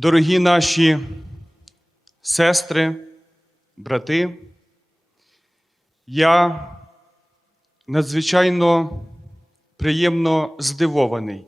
дорогі наші сестри, брати, я надзвичайно приємно здивований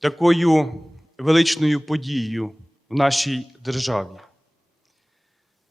такою величною подією в нашій державі.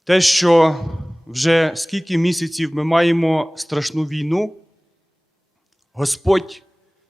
Те, що вже скільки місяців ми маємо страшну війну, Господь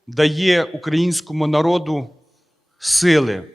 дає українському народу сили,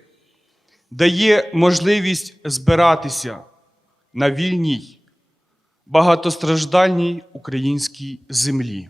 дає можливість збиратися на вільній, багатостраждальній українській землі.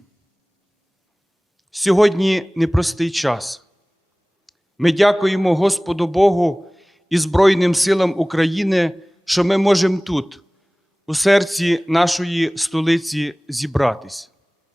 Сьогодні непростий час. Ми дякуємо Господу Богу і Збройним силам України, що ми можемо тут, у серці нашої столиці, зібратись,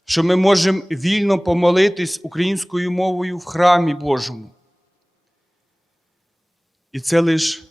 що ми можемо вільно помолитись українською мовою в храмі Божому. І це лише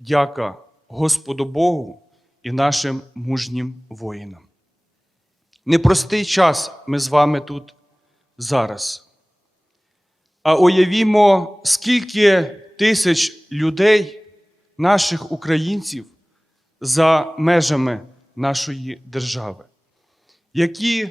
дяка Господу Богу і нашим мужнім воїнам. Непростий час ми з вами тут зараз. А уявімо, скільки тисяч людей, наших українців, за межами нашої держави, які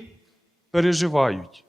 переживають,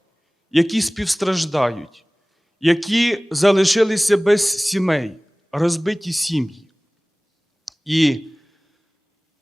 які співстраждають, які залишилися без сімей, розбиті сім'ї і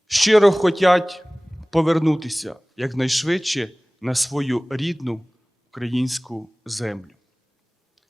щиро хочуть повернутися якнайшвидше на свою рідну українську землю.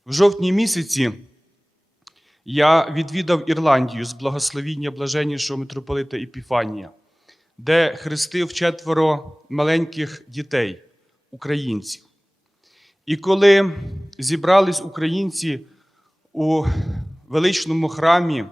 В жовтні місяці я відвідав Ірландію з благословіння блаженнішого митрополита Епіфанія, де хрестив четверо маленьких дітей, українців. І коли зібрались українці у величному храмі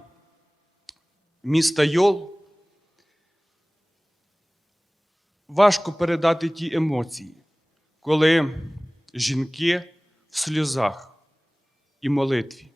міста Йол, важко передати ті емоції, коли жінки в сльозах і молитві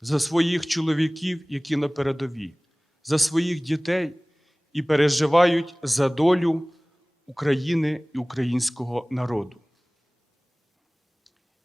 за своїх чоловіків, які на передовій, за своїх дітей і переживають за долю України і українського народу.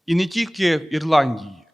І не тільки в Ірландії,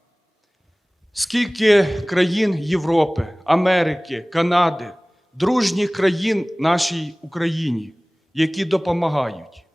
скільки країн Європи, Америки, Канади, дружніх країн нашій Україні, які допомагають.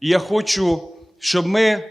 І я хочу, щоб ми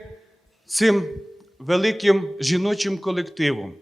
цим великим жіночим колективом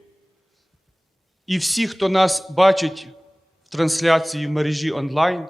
і всі, хто нас бачить в трансляції в мережі онлайн,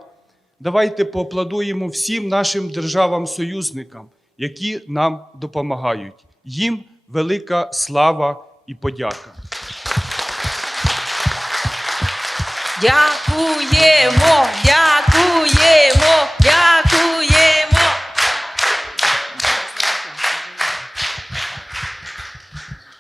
давайте поаплодуємо всім нашим державам-союзникам, які нам допомагають. Їм велика слава і подяка. Дякуємо, дякуємо, дякуємо.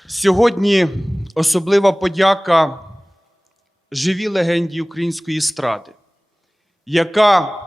Сьогодні особлива подяка живій легенді української естради, яка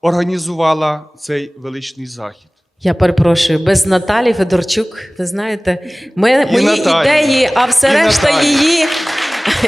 організувала цей величний захід. Я перепрошую, без Наталі Федорчук, ви знаєте, ми, І мої Наталі. ідеї, а все І решта Наталі. її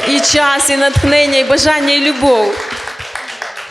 і час, і натхнення, і бажання, і любов.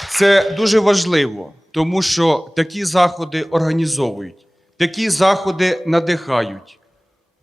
Це дуже важливо, тому що такі заходи організовують, такі заходи надихають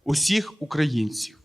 усіх українців.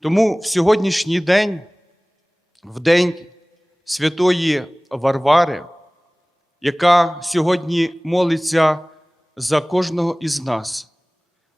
Тому в сьогоднішній день, в день Святої Варвари, яка сьогодні молиться за кожного із нас,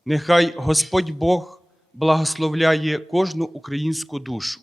нехай Господь Бог благословляє кожну українську душу,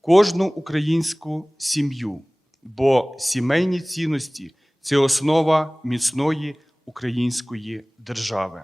кожну українську сім'ю, бо сімейні цінності це основа міцної української держави.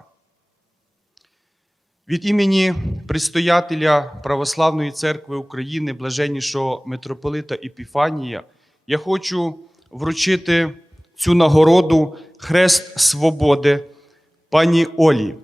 Від імені предстоятеля Православної церкви України, блаженнішого митрополита Епіфанія, я хочу вручити цю нагороду Хрест Свободи пані Олі.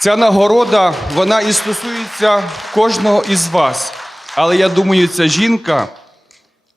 Ця нагорода, вона і стосується кожного із вас. Але я думаю, ця жінка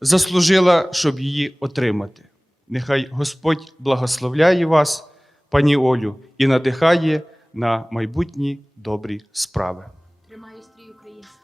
заслужила, щоб її отримати. Нехай Господь благословляє вас, пані Олю, і надихає на майбутні добрі справи. Тримаю стрій український.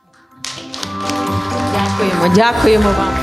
Дякуємо, дякуємо вам.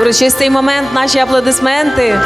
Урочистий момент, наші аплодисменти.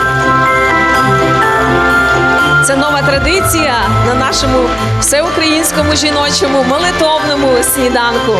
Це нова традиція на нашому всеукраїнському жіночому молитовному сніданку.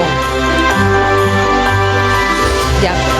Дякую.